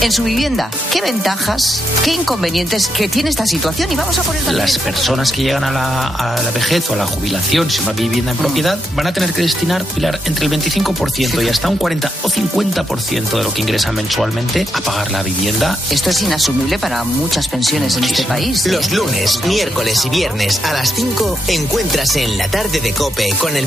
en su vivienda. ¿Qué ventajas, qué inconvenientes que tiene esta situación? Y vamos a poner también Las personas que llegan a la, a la vejez o a la jubilación, sin una vivienda en propiedad, van a tener que destinar, Pilar, entre el 25% y hasta un 40 o 50% de lo que ingresan mensualmente a pagar la vivienda. Esto es inasumible para muchas pensiones en este país. ¿eh? Los lunes, miércoles y viernes a las 5 encuentras en la tarde de Cope con el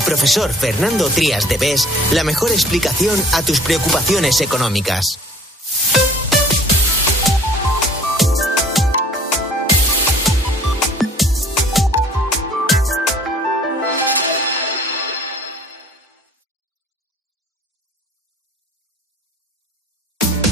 profesor Fernando Trías de Bes la mejor explicación a tus preocupaciones económicas.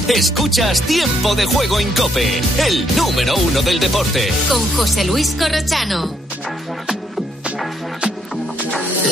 Escuchas Tiempo de Juego en Cope, el número uno del deporte. Con José Luis Corrochano.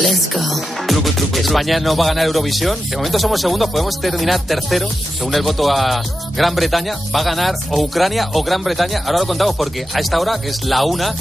Let's go. España no va a ganar Eurovisión. De momento somos segundos, podemos terminar tercero, según el voto a Gran Bretaña. Va a ganar o Ucrania o Gran Bretaña. Ahora lo contamos porque a esta hora, que es la una,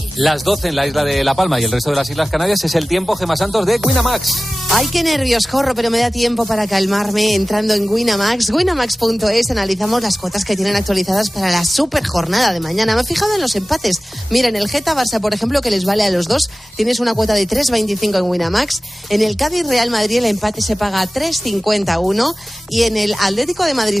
las 12 en la isla de La Palma y el resto de las Islas Canarias, es el tiempo Gema Santos de Winamax. Ay, qué nervios corro, pero me da tiempo para calmarme entrando en Winamax. Winamax.es analizamos las cuotas que tienen actualizadas para la super jornada de mañana. Me he fijado en los empates. Mira, en el Geta Barça, por ejemplo, que les vale a los dos, tienes una cuota de 3.25 en Winamax. En el Cádiz Real Madrid el empate se paga 3.51 y en el Atlético de Madrid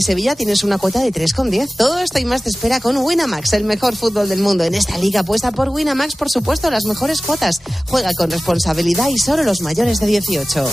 Sevilla tienes una cuota de 3.10. Todo esto y más te espera con Winamax, el mejor fútbol del mundo. En esta liga apuesta por Winamax, por supuesto, las mejores cuotas. Juega con responsabilidad y solo los mayores de 18.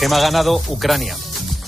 Gema ha ganado Ucrania.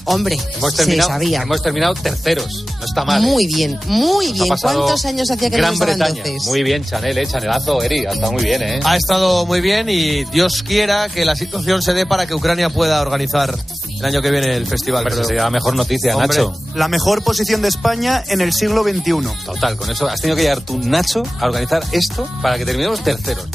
Hombre, Hemos se terminado, sabía. hemos terminado terceros. No está mal. ¿eh? Muy bien, muy Nos bien. ¿Cuántos años hacía que no Gran daban Bretaña. entonces? Muy bien, Chanel, eh, Chanelazo, Eri. Ha estado muy bien, ¿eh? Ha estado muy bien y Dios quiera que la situación se dé para que Ucrania pueda organizar el año que viene el festival. Pero Pero- sería la mejor noticia, Hombre, Nacho. La mejor posición de España en el siglo XXI. Total, con eso has tenido que llegar tú, Nacho, a organizar esto para que terminemos terceros.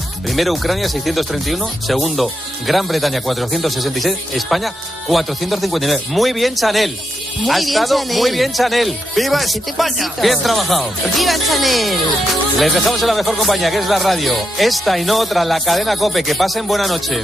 Primero Ucrania 631, segundo Gran Bretaña 466, España 459. Muy bien, Chanel. Muy ha bien, estado Chanel. muy bien, Chanel. ¡Viva Siete España! Bien trabajado. ¡Viva Chanel! Les dejamos en la mejor compañía, que es la radio. Esta y no otra, la cadena Cope. Que pasen buena noche.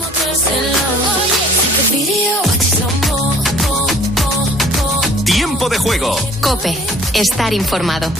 De Juego. Cope. Estar informado.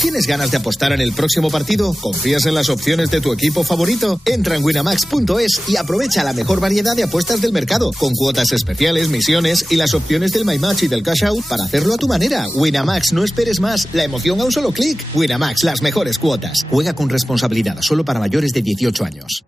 ¿Tienes ganas de apostar en el próximo partido? ¿Confías en las opciones de tu equipo favorito? Entra en winamax.es y aprovecha la mejor variedad de apuestas del mercado, con cuotas especiales, misiones y las opciones del My Match y del Cash Out para hacerlo a tu manera. Winamax, no esperes más. La emoción a un solo clic. Winamax, las mejores cuotas. Juega con responsabilidad, solo para mayores de 18 años.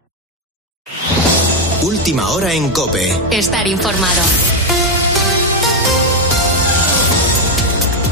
Última hora en Cope. Estar informado.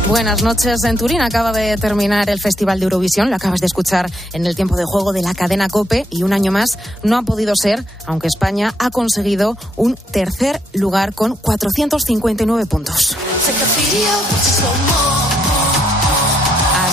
Buenas noches. En Turín acaba de terminar el Festival de Eurovisión. Lo acabas de escuchar en el tiempo de juego de la cadena Cope. Y un año más no ha podido ser, aunque España ha conseguido un tercer lugar con 459 puntos.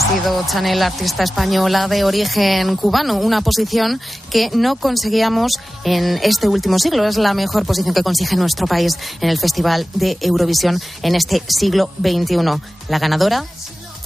Ha sido Chanel, artista española de origen cubano, una posición que no conseguíamos en este último siglo. Es la mejor posición que consigue nuestro país en el Festival de Eurovisión en este siglo XXI. La ganadora,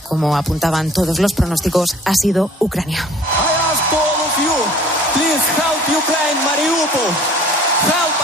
como apuntaban todos los pronósticos, ha sido Ucrania. Help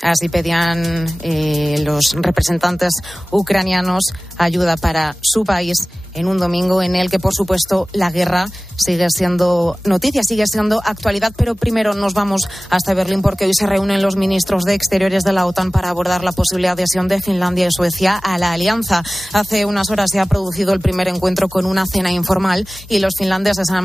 Así pedían eh, los representantes ucranianos ayuda para su país en un domingo en el que, por supuesto, la guerra sigue siendo noticia, sigue siendo actualidad. Pero primero nos vamos hasta Berlín porque hoy se reúnen los ministros de Exteriores de la OTAN para abordar la posible adhesión de Finlandia y Suecia a la alianza. Hace unas horas se ha producido el primer encuentro con una cena informal y los finlandeses han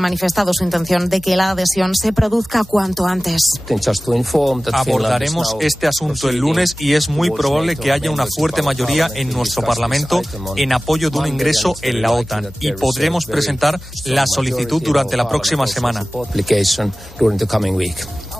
manifestado su intención de que la adhesión se produzca cuanto antes. Abordaremos este asunto el lunes y es muy probable que haya una fuerte mayoría en nuestro Parlamento en apoyo de un ingreso en la OTAN y podremos presentar la solicitud durante la próxima semana.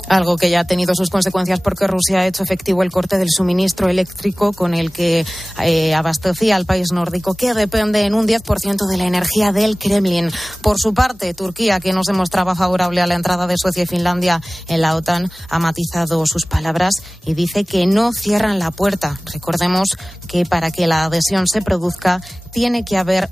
Algo que ya ha tenido sus consecuencias porque Rusia ha hecho efectivo el corte del suministro eléctrico con el que eh, abastecía al país nórdico, que depende en un 10% de la energía del Kremlin. Por su parte, Turquía, que no se mostraba favorable a la entrada de Suecia y Finlandia en la OTAN, ha matizado sus palabras y dice que no cierran la puerta. Recordemos que para que la adhesión se produzca tiene que haber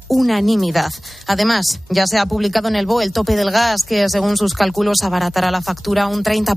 unanimidad. Además, ya se ha publicado en el BOE el tope del gas, que según sus cálculos abaratará la factura un 30%,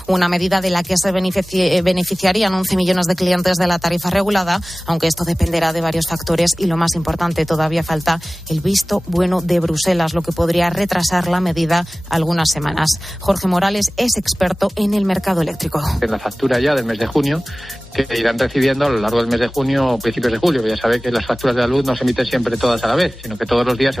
una medida de la que se benefici beneficiarían 11 millones de clientes de la tarifa regulada, aunque esto dependerá de varios factores y lo más importante, todavía falta el visto bueno de Bruselas, lo que podría retrasar la medida algunas semanas. Jorge Morales es experto en el mercado eléctrico. En la factura ya del mes de junio que irán recibiendo a lo largo del mes de junio o principios de julio. Ya sabe que las facturas de la luz no se emiten siempre todas a la vez, sino que todos los días se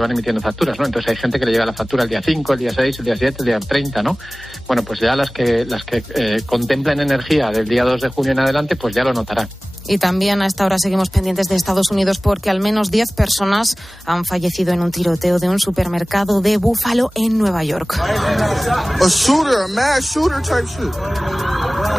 van emitiendo facturas, ¿no? Entonces hay gente que le llega la factura el día 5, el día 6, el día 7, el día 30, ¿no? Bueno, pues ya las que, las que eh, contemplan energía del día 2 de junio en adelante, pues ya lo notarán. Y también a esta hora seguimos pendientes de Estados Unidos porque al menos 10 personas han fallecido en un tiroteo de un supermercado de Búfalo en Nueva York.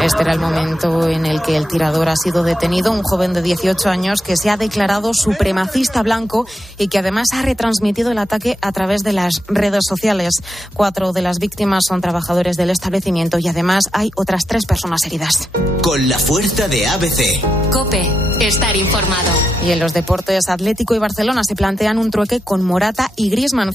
Este era el momento en el que el tirador ha sido detenido, un joven de 18 años que se ha declarado supremacista blanco y que además ha retransmitido el ataque a través de las redes sociales. Cuatro de las víctimas son trabajadores del establecimiento y además hay otras tres personas heridas. Con la fuerza de ABC. Cope, estar informado. Y en los deportes, Atlético y Barcelona se plantean un trueque con Morata y Griezmann.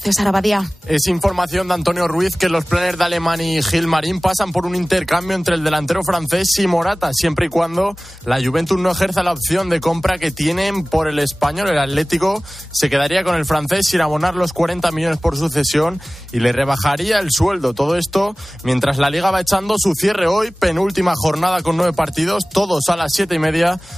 César Abadía. Es información de Antonio Ruiz que los planes de Alemán y Gilmarín pasan por un intercambio entre el delantero francés y Morata, siempre y cuando la Juventus no ejerza la opción de compra que tienen por el español. El Atlético se quedaría con el francés sin abonar los 40 millones por sucesión y le rebajaría el sueldo. Todo esto mientras la liga va echando su cierre hoy, penúltima jornada con nueve partidos, todos a las siete y media,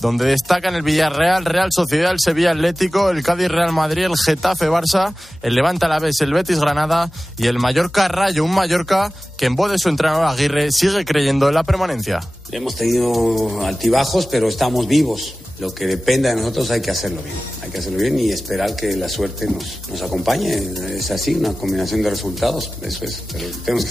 donde destacan el Villarreal, Real Sociedad, el Sevilla Atlético, el Cádiz Real Madrid, el Getafe Barça, el Levante Alavés, el Betis Granada y el Mallorca Rayo, un Mallorca que en voz de su entrenador Aguirre sigue creyendo en la permanencia. Hemos tenido altibajos, pero estamos vivos. Lo que dependa de nosotros hay que hacerlo bien. Hay que hacerlo bien y esperar que la suerte nos, nos acompañe. Es así, una combinación de resultados. Eso es. Pero tenemos que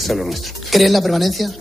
hacer lo nuestro. ¿Cree en la permanencia?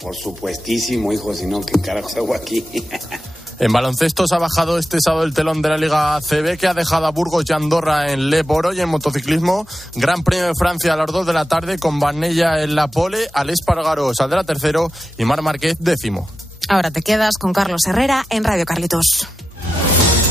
Por supuestísimo, hijo, si no, ¿qué carajo hago aquí? En baloncesto se ha bajado este sábado el telón de la Liga CB que ha dejado a Burgos y Andorra en Le Boro y en motociclismo Gran Premio de Francia a las 2 de la tarde con Vanella en la pole, Alex Pargaro saldrá tercero y Mar Márquez décimo. Ahora te quedas con Carlos Herrera en Radio Carlitos.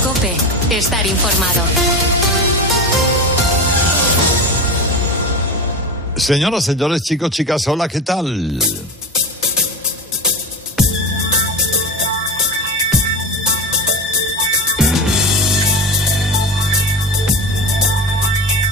Cope, estar informado. Señoras, señores, chicos, chicas, hola, ¿qué tal?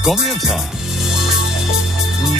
Comienza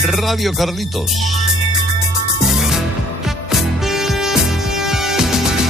Radio Carlitos.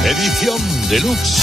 Edición deluxe.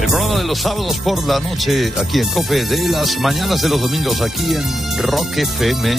El programa de los sábados por la noche aquí en Cope, de las mañanas de los domingos aquí en Rock FM,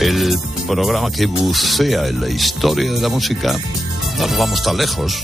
el programa que bucea en la historia de la música. No nos vamos tan lejos,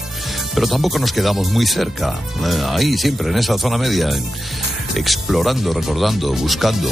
pero tampoco nos quedamos muy cerca. Eh, ahí siempre, en esa zona media, explorando, recordando, buscando.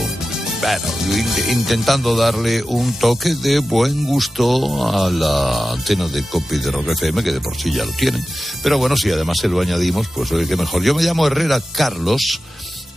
Bueno, in- intentando darle un toque de buen gusto a la antena de copy de Rock FM, que de por sí ya lo tienen. Pero bueno, si además se lo añadimos, pues oye, qué mejor. Yo me llamo Herrera Carlos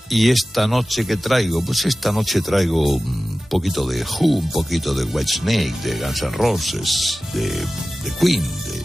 y esta noche que traigo, pues esta noche traigo un poquito de Who, un poquito de Whitesnake, de Guns N' Roses, de, de Queen, de,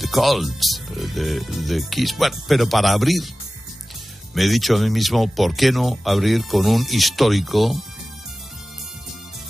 de Cult, de, de Kiss. Bueno, pero para abrir, me he dicho a mí mismo, ¿por qué no abrir con un histórico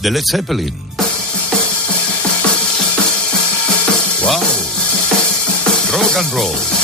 de Led Zeppelin? ¡Wow! Rock and roll.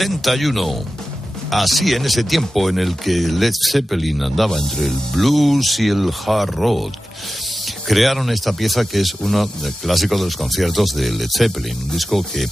71. Así en ese tiempo en el que Led Zeppelin andaba entre el blues y el hard rock, crearon esta pieza que es uno de clásicos de los conciertos de Led Zeppelin, un disco que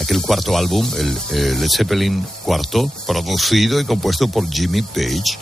aquel cuarto álbum, el, eh, Led Zeppelin cuarto, producido y compuesto por Jimmy Page,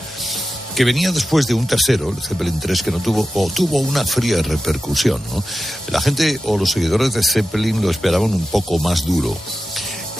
que venía después de un tercero, el Zeppelin 3, que no tuvo o tuvo una fría repercusión. ¿no? La gente o los seguidores de Zeppelin lo esperaban un poco más duro.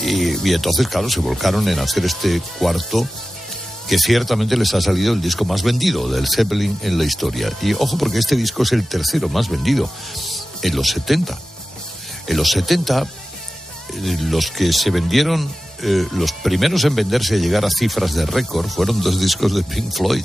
Y, entonces, claro, se volcaron en hacer este cuarto que ciertamente les ha salido el disco más vendido del Zeppelin en la historia. Y ojo, porque este disco es el tercero más vendido en los 70. En los 70, eh, los que se vendieron, eh, los primeros en venderse y llegar a cifras de récord fueron dos discos de Pink Floyd,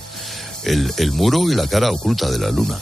el, el muro y la cara oculta de la luna.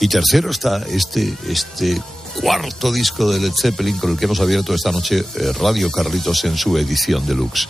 Y tercero está este, este cuarto disco de Led Zeppelin con el que hemos abierto esta noche eh, Radio Carlitos en su edición deluxe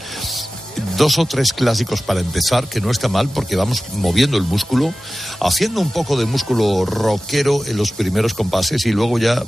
dos o tres clásicos para empezar, que no está mal porque vamos moviendo el músculo, haciendo un poco de músculo rockero en los primeros compases y luego ya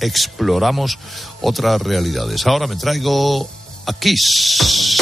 exploramos otras realidades. Ahora me traigo a Kiss.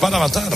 Para matar.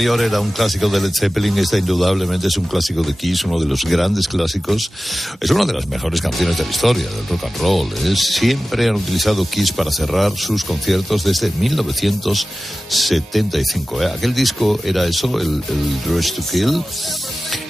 Era un clásico de Led Zeppelin, esta indudablemente es un clásico de Kiss, uno de los grandes clásicos. Es una de las mejores canciones de la historia del rock and roll. ¿eh? Siempre han utilizado Kiss para cerrar sus conciertos desde 1975. ¿eh? Aquel disco era eso, el, el to Kill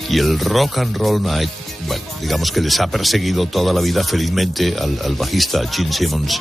y el Rock and Roll Night. Bueno, digamos que les ha perseguido toda la vida felizmente al, al bajista Gene Simmons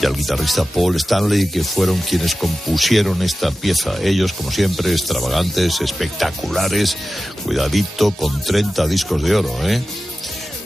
y al guitarrista Paul Stanley, que fueron quienes compusieron esta pieza. Ellos, como siempre, extravagantes, espectaculares, cuidadito, con 30 discos de oro, ¿eh?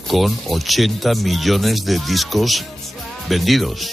con 80 millones de discos vendidos.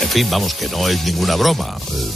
En fin, vamos, que no es ninguna broma. Eh,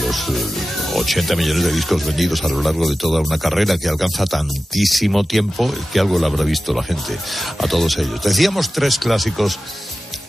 los eh, 80 millones de discos vendidos a lo largo de toda una carrera que alcanza tantísimo tiempo que algo lo habrá visto la gente a todos ellos. Decíamos tres clásicos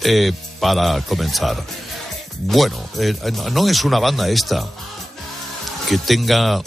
eh, para comenzar. Bueno, eh, no es una banda esta que tenga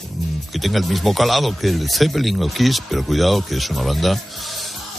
que tenga el mismo calado que el Zeppelin o Kiss, pero cuidado que es una banda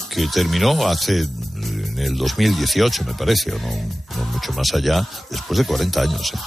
que terminó hace en el 2018, me parece, o no, mucho más allá, después de 40 años. ¿eh?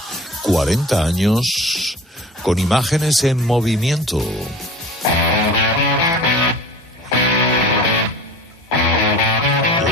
40 años con imágenes en movimiento.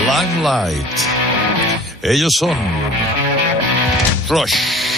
Limelight. Ellos son Rush.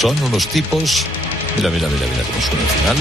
Son unos tipos. Mira, mira, mira, mira cómo suena el final.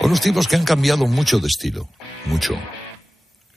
Unos tipos que han cambiado mucho de estilo. Mucho.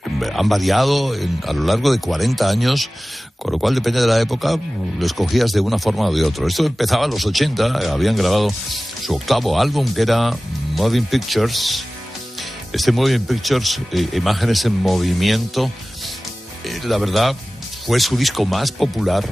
Han variado a lo largo de 40 años, con lo cual depende de la época, lo escogías de una forma o de otra. Esto empezaba en los 80, habían grabado su octavo álbum que era Moving Pictures. Este Moving Pictures, eh, imágenes en movimiento, eh, la verdad fue su disco más popular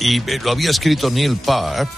y eh, lo había escrito Neil Park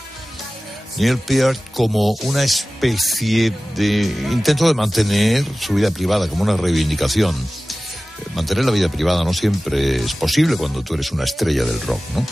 Neil Peart como una especie de intento de mantener su vida privada como una reivindicación. Eh, Mantener la vida privada no siempre es posible cuando tú eres una estrella del rock, ¿no?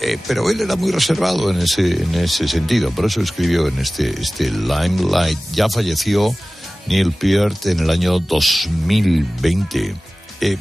Eh, pero él era muy reservado en ese, en ese sentido, por eso escribió en este, este Limelight. Ya falleció Neil Peart en el año 2020. Eh,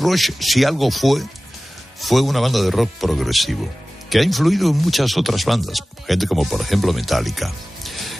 Rush, si algo fue, fue una banda de rock progresivo, que ha influido en muchas otras bandas, gente como por ejemplo Metallica,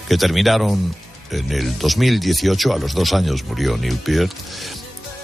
que terminaron en el 2018, a los dos años murió Neil Peart,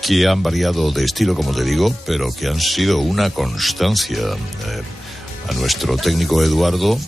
que han variado de estilo, como te digo, pero que han sido una constancia. Eh, a nuestro técnico Eduardo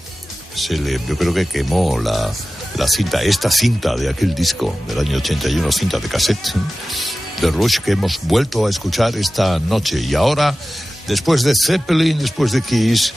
se le, yo creo que quemó la, la cinta, esta cinta de aquel disco del año 81, cinta de cassette ¿eh? de Rush que hemos vuelto a escuchar esta noche. Y ahora, después de Zeppelin, después de Kiss,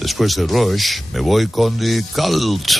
después de Rush, me voy con The Cult.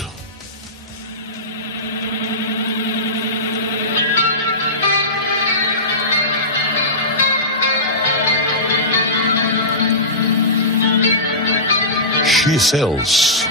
She sells.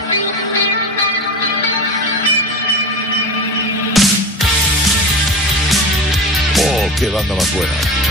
Oh, qué banda más buena.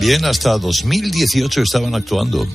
También hasta 2018 estaban actuando.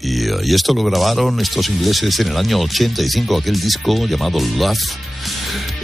Y, eh, y esto lo grabaron estos ingleses en el año 85, aquel disco llamado Love,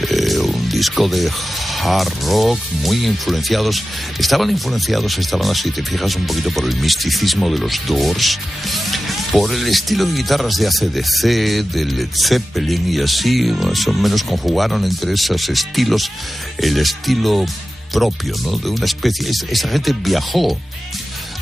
eh, un disco de hard rock muy influenciados. Estaban influenciados, estaban así, te fijas un poquito por el misticismo de los Doors, por el estilo de guitarras de ACDC, de Led Zeppelin y así, más menos conjugaron entre esos estilos el estilo propio, ¿no? De una especie. es- Esa gente viajó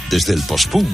desde el post-punk,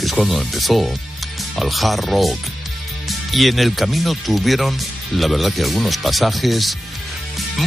que es cuando empezó, al hard rock. Y en el camino tuvieron, la verdad, que algunos pasajes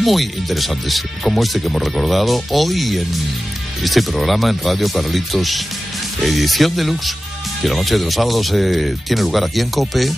muy interesantes, como este que hemos recordado hoy en este programa en Radio Carlitos, edición deluxe, que la noche de los sábados eh, tiene lugar aquí en Cope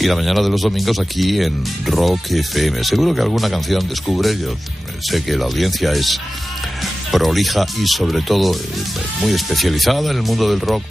y la mañana de los domingos aquí en Rock FM. Seguro que alguna canción descubre, yo sé que la audiencia es prolija y sobre todo eh, muy especializada en el mundo del rock,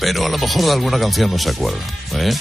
pero a lo mejor de alguna canción no se acuerda. ¿eh?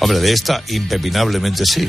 Hombre, de esta impepinablemente sí,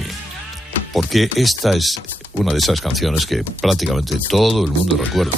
porque esta es una de esas canciones que prácticamente todo el mundo recuerda.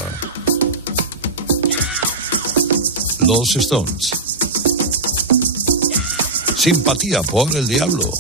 Los Stones. Simpatía por el diablo.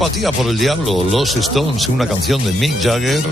Simpatía por el diablo, Los Stones, una canción de Mick Jagger,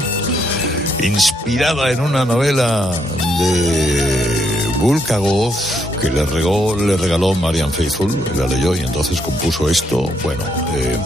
inspirada en una novela de Bulgakov que le, regó, le regaló Marian Faithful, la leyó y entonces compuso esto. Bueno, eh,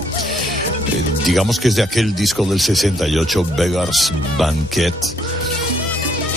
eh, digamos que es de aquel disco del 68, Beggar's Banquet.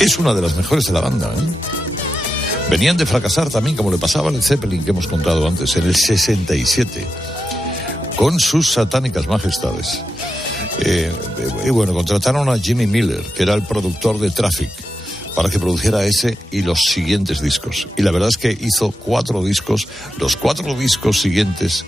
Es una de las mejores de la banda. ¿eh? Venían de fracasar también, como le pasaba al Zeppelin que hemos contado antes, en el 67 con sus satánicas majestades. Eh, y bueno, contrataron a Jimmy Miller, que era el productor de Traffic, para que produjera ese y los siguientes discos. Y la verdad es que hizo cuatro discos, los cuatro discos siguientes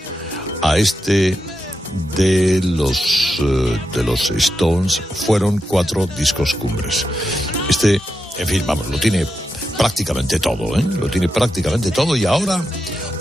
a este de los eh, de los Stones fueron cuatro discos cumbres. Este, en fin, vamos, lo tiene prácticamente todo, ¿eh? Lo tiene prácticamente todo y ahora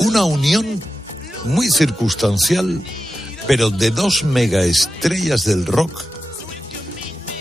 una unión muy circunstancial, pero de dos megaestrellas del rock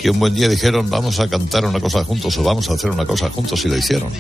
que un buen día dijeron vamos a cantar una cosa juntos o vamos a hacer una cosa juntos y lo hicieron.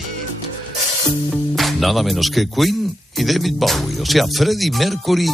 Nada menos que Queen y David Bowie, o sea, Freddie Mercury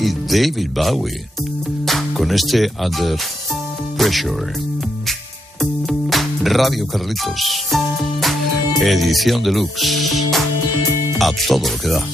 y David Bowie, con este Under Pressure. Radio Carlitos, edición deluxe, a todo lo que da.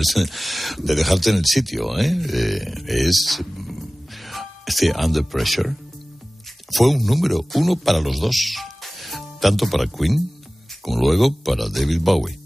Es de dejarte en el sitio, ¿eh? Eh, es este Under Pressure. Fue un número uno para los dos, tanto para Queen como luego para David Bowie.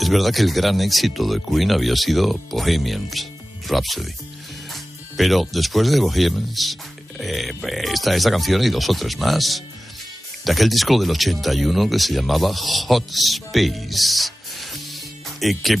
Es verdad que el gran éxito de Queen había sido Bohemians Rhapsody, pero después de Bohemians eh, está esta canción y dos o tres más de aquel disco del 81 que se llamaba Hot Space y que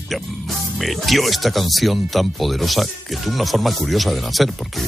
metió esta canción tan poderosa que tuvo una forma curiosa de nacer, porque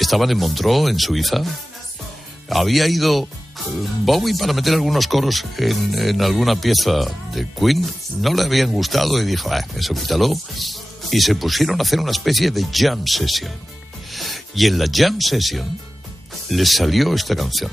estaban en Montreux, en Suiza. Había ido eh, Bowie para meter algunos coros en, en alguna pieza de Queen, no le habían gustado y dijo, ah, eso quítalo. Y se pusieron a hacer una especie de jam session. Y en la jam session les salió esta canción,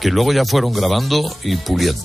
que luego ya fueron grabando y puliendo.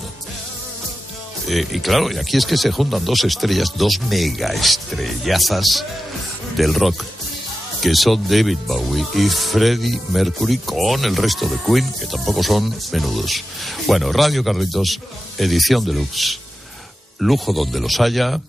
Eh, y claro, y aquí es que se juntan dos estrellas, dos mega estrellazas del rock, que son David Bowie y Freddie Mercury, con el resto de Queen, que tampoco son menudos. Bueno, Radio Carlitos, edición deluxe, lujo donde los haya,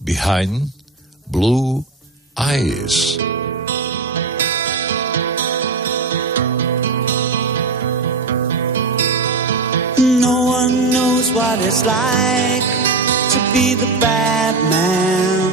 Behind Blue Eyes. No one knows what it's like to be the bad man,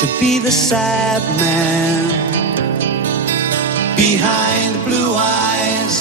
to be the sad man behind blue eyes.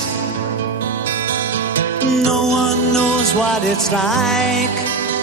No one knows what it's like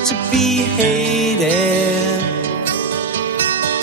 to be hated,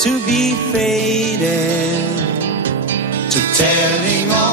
to be faded, to telling lies.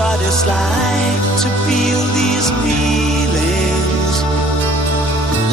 What it's like to feel these feelings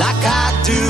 like I do.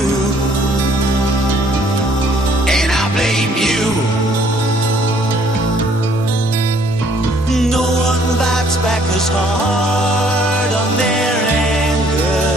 And I blame you. No one bites back as hard on their anger.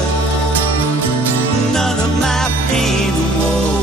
None of my pain and woe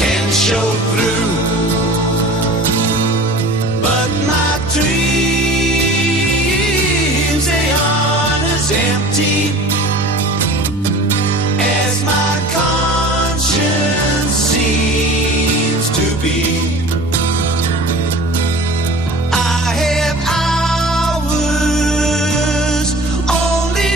can show through.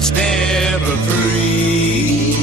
That's never free.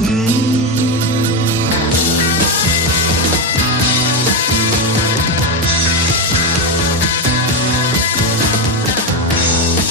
Mm.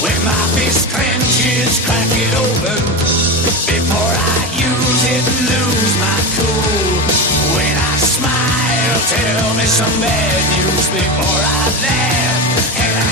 When my fist clenches, crack it open. Before I use it, lose my cool. When I smile, tell me some bad news before I laugh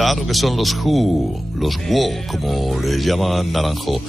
Claro que son los Who, los Wo, como les llaman Naranjo.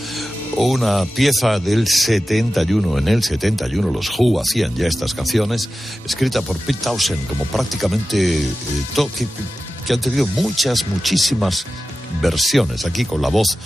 una pieza del 71. En el 71 los Who hacían ya estas canciones, escrita por Pete Townsend, como prácticamente eh, que, han tenido muchas, muchísimas versiones. Aquí con la voz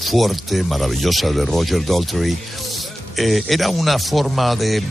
fuerte, maravillosa de Roger Daltrey. Eh, era una forma de,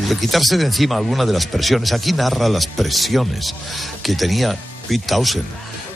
de quitarse de encima alguna de las presiones. Aquí narra las presiones que tenía Pete Townsend,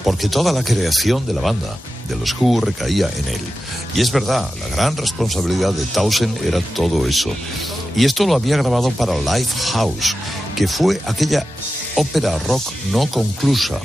porque toda la creación de la banda, de los Who, recaía en él. Y es verdad, la gran responsabilidad de Townsend era todo eso. Y esto lo había grabado para Lifehouse, que fue aquella ópera rock no conclusa,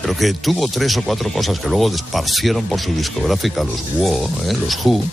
pero que tuvo tres o cuatro cosas que luego desparcieron por su discográfica los Who, ¿eh? los Who,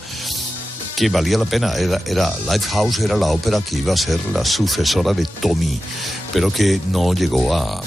que valía la pena. Era, era Lifehouse era la ópera que iba a ser la sucesora de Tommy, pero que no llegó a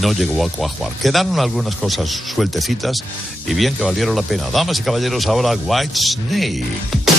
no llegó a cuajar. Quedaron algunas cosas sueltecitas y bien que valieron la pena. Damas y caballeros, ahora White Snake.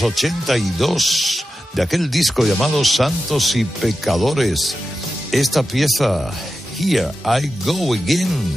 1982, de aquel disco llamado Santos y Pecadores, esta pieza, Here I Go Again,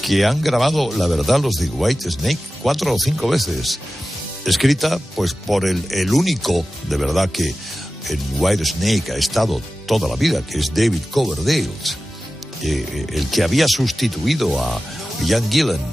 que han grabado, la verdad, los de White Snake cuatro o cinco veces. Escrita, pues, por el, el único, de verdad, que en White Snake ha estado toda la vida, que es David Coverdale, eh, el que había sustituido a Ian Gillan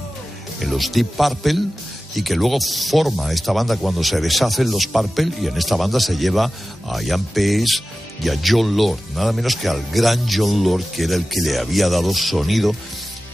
en los Deep Purple y que luego forma esta banda cuando se deshacen los Purple y en esta banda se lleva a Ian Pace y a John Lord, nada menos que al gran John Lord que era el que le había dado sonido,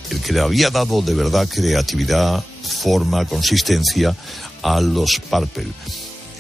el que le había dado de verdad creatividad, forma, consistencia a los Purple.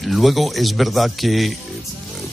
Luego es verdad que eh,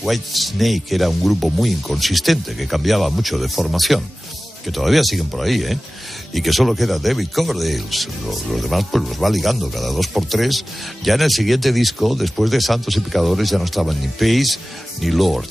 White Snake era un grupo muy inconsistente, que cambiaba mucho de formación, que todavía siguen por ahí, ¿eh? Y que solo queda David Coverdale. Los, demás pues los va ligando cada dos por tres. Ya en el siguiente disco, después de Santos y Pecadores, ya no estaban ni Pace ni Lord.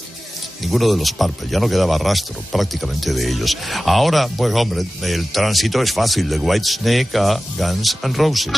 Ninguno de los Purple, ya no quedaba rastro prácticamente de ellos. Ahora, pues hombre, el tránsito es fácil de White Snake a Guns N' Roses.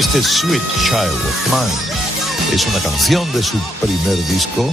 Este Sweet Child of Mine es una canción de su primer disco. Eh,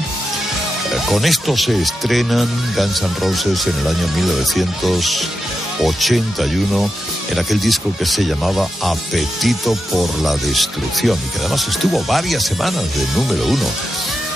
Con esto se estrenan Guns N' Roses en el año 1981 en aquel disco que se llamaba Apetito por la Destrucción y que además estuvo varias semanas de número uno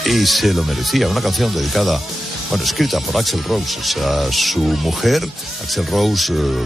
y se lo merecía. Una canción dedicada, bueno, escrita por Axel Rose, sea, su mujer, Axel Rose, eh, eh,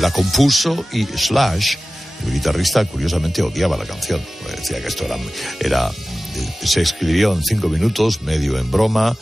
la compuso y Slash, el guitarrista, curiosamente odiaba la canción. Pues Decía que esto era, se escribió en cinco minutos, medio en broma,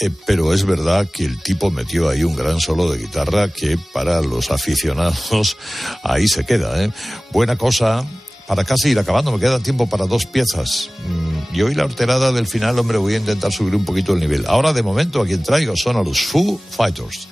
eh, pero es verdad que el tipo metió ahí un gran solo de guitarra que para los aficionados ahí se queda. ¿eh? Buena cosa. Para casi ir acabando, me queda tiempo para dos piezas. Mm, Y hoy la alterada del final, hombre, voy a intentar subir un poquito el nivel. Ahora, de momento, a quien traigo son a los Foo Fighters.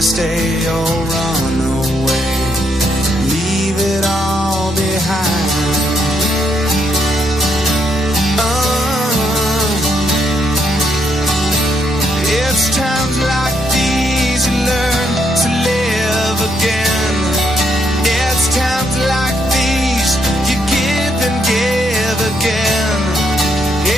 stay alright.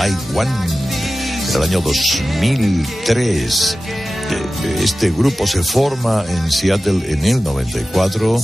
One by One, en el año 2003. Eh, Este grupo se forma en Seattle en el 94,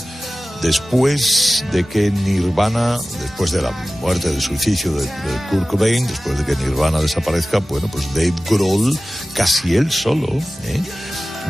después de que Nirvana, después de la muerte de suicidio de, de Kurt Cobain, después de que Nirvana desaparezca, bueno, pues Dave Grohl, casi él solo, ¿eh?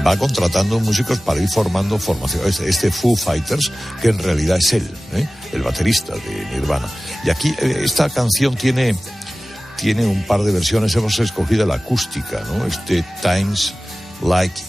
va contratando músicos para ir formando formación. Este, este Foo Fighters, que en realidad es él, ¿eh? el baterista de Nirvana. Y aquí eh, esta canción tiene, tiene un par de versiones. Hemos escogido la acústica, ¿no? Este Times Like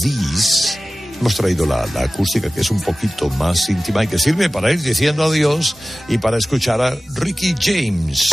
These. Hemos traído la, la acústica que es un poquito más íntima y que sirve para ir diciendo adiós y para escuchar a Ricky James.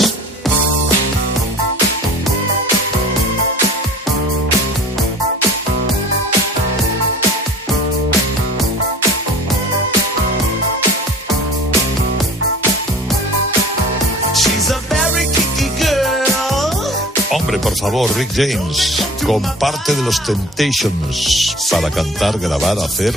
Rick James, comparte de los Temptations para cantar, grabar, hacer,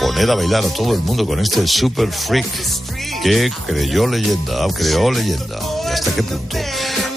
poner a bailar a todo el mundo con este super freak que creyó leyenda, creó leyenda. ¿Y hasta qué punto?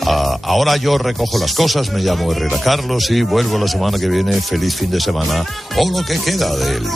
Ah, ahora yo recojo las cosas, me llamo Herrera Carlos y vuelvo la semana que viene. Feliz fin de semana o lo que queda de él.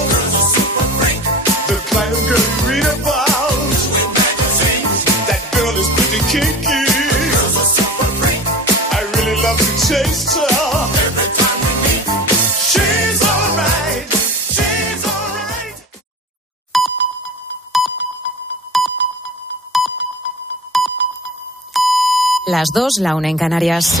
Las dos, la una en Canarias.